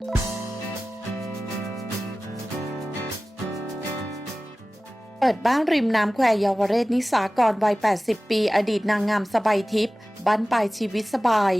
เปิดบ้านริมน้ำแควเยาวเรศนิสากรวัย 80 ปี อดีตนางงามสบายทิพย์บ้านปลายชีวิตสบาย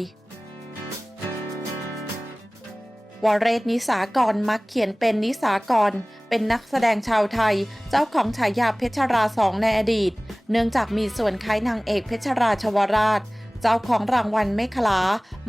วเรศนิสากรมักเขียนเป็นนิสากร เป็นนักแสดงชาวไทย เจ้าของฉายาเพชรราสองในอดีต เนื่องจากมีส่วนคล้ายนางเอกเพชรราชวราช เจ้าของรางวัลเมฆลา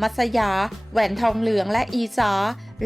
มัสยา แหวนทองเหลืองและอีจา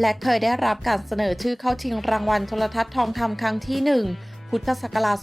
และเคยได้รับการเสนอชื่อเข้าชิงรางวัลโทรทัศน์ทองคำครั้งที่หนึ่งพุทธศักราช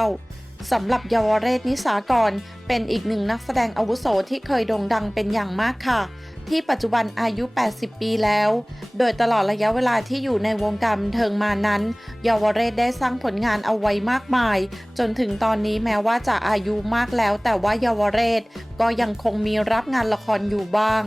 2529 สำหรับเยาวเรศนิสากร เป็นอีกหนึ่งนักแสดงอาวุโสที่เคยโด่งดังเป็นอย่างมากค่ะ ที่ปัจจุบันอายุ 80 ปีแล้ว โดยตลอดระยะเวลาที่อยู่ในวงการบันเทิงมานั้นเยาวเรศได้สร้างผลงานเอาไว้มากมาย จนถึงตอนนี้แม้ว่าจะอายุมากแล้ว แต่ว่าเยาวเรศก็ยังคงมีรับงานละครอยู่บ้าง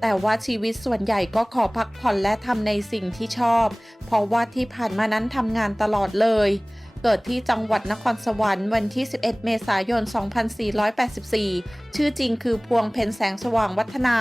แต่ว่าชีวิตส่วนใหญ่ก็ขอพักผ่อนและทำในสิ่งที่ชอบ เพราะว่าที่ผ่านมานั้นทำงานตลอดเลย เกิดที่จังหวัดนครสวรรค์วันที่ 11 เมษายน 2484 ชื่อจริงคือพวงเพ็ญแสงสว่างวัฒนา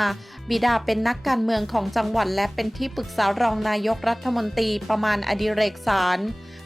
บิดาเป็นนักการเมืองของจังหวัดและเป็นที่ปรึกษารองนายกรัฐมนตรีประมาณอดิเรกสาร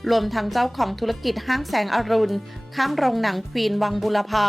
รวมทั้งเจ้าของธุรกิจห้างแสงอรุณ ข้างโรงหนังควีนวังบุรพา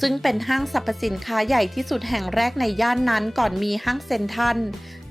ซึ่งเป็นห้างสรรพสินค้าใหญ่ที่สุดแห่งแรกในย่านนั้นก่อนมีห้างเซ็นทรัล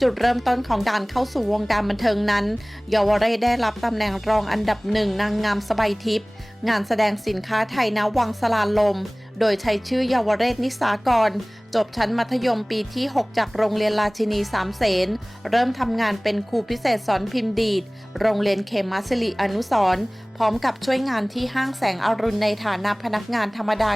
จุดเริ่มต้นของการเข้าสู่วงการบันเทิงนั้นเยาวเรศได้รับตำแหน่งรองอันดับหนึ่งนางงามสบายทิพย์งานแสดงสินค้าไทยณวังสลาลม โดยใช้ชื่อเยาวเรศนิสากร จบชั้นมัธยมปีที่ 6 จากโรงเรียนราชินีสามเสน เริ่มทำงานเป็นครูพิเศษสอนพิมพ์ดีด โรงเรียนเขมาสิริอนุสรพร้อมกับช่วยงานที่ห้างแสงอรุณในฐานะพนักงานธรรมดา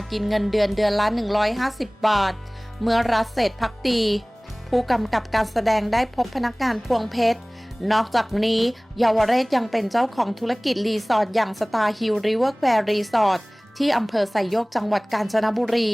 กินเงินเดือนเดือนละ 150 บาท เมื่อรัฐเศรษฐพักดีผู้กำกับการแสดงได้พบพนักงานพวงเพชร นอกจากนี้เยาวเรศยังเป็นเจ้าของธุรกิจรีสอร์ทอย่างสตาร์ฮิลริเวอร์แควร์รีสอร์ท ที่อำเภอไซโยกจังหวัดกาญจนบุรี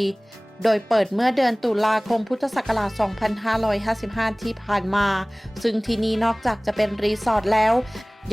โดยเปิดเมื่อเดือนตุลาคมพุทธศักราช 2555 ที่ผ่านมา ซึ่งที่นี่นอกจากจะเป็นรีสอร์ทแล้ว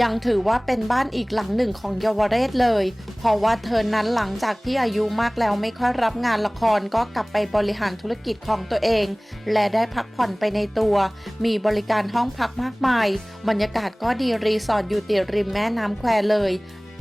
ยังถือว่าเป็นบ้านอีกหลังหนึ่งของเยาวเรศเลย เพราะว่าเธอนั้นหลังจากที่อายุมากแล้วไม่ค่อยรับงานละครก็กลับไปบริหารธุรกิจของตัวเอง และได้พักผ่อนไปในตัว มีบริการห้องพักมากมาย บรรยากาศก็ดีรีสอร์ทอยู่ติดริมแม่น้ำแควเลย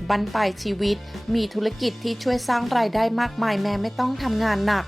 บรรปลายชีวิต มีธุรกิจที่ช่วยสร้างรายได้มากมายแม้ไม่ต้องทำงานหนัก